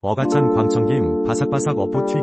어가찬 광청김 바삭바삭 어포 튀김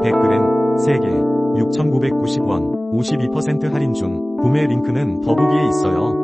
100g 3개 6,990원 52% 할인 중 구매 링크는 더보기에 있어요.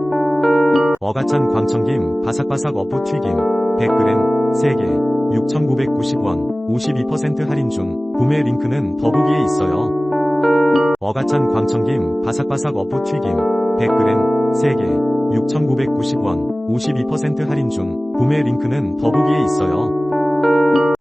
어가찬 광청김 바삭바삭 어포 튀김 100g 3개 6,990원 52% 할인 중 구매 링크는 더보기에 있어요. 어가찬 광청김 바삭바삭 어포 튀김 100g 3개 6,990원 52% 할인 중 구매 링크는 더보기에 있어요.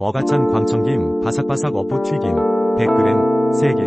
어가찬 광청김 바삭바삭 어포 튀김 100g 3개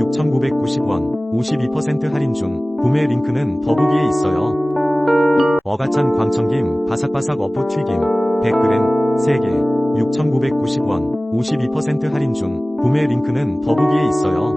6,990원 52% 할인 중 구매 링크는 더보기에 있어요. 어가찬 광청김 바삭바삭 어포 튀김 100g 3개 6,990원 52% 할인 중 구매 링크는 더보기에 있어요.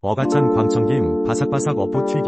어가찬 광청김 바삭바삭 어포 튀김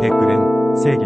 100g 3개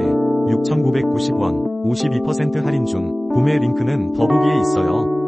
6,990원 52% 할인 중 구매 링크는 더보기에 있어요.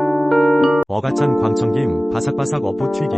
어가찬 광청김 바삭바삭 어포 튀김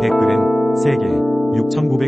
100g 3개 6,900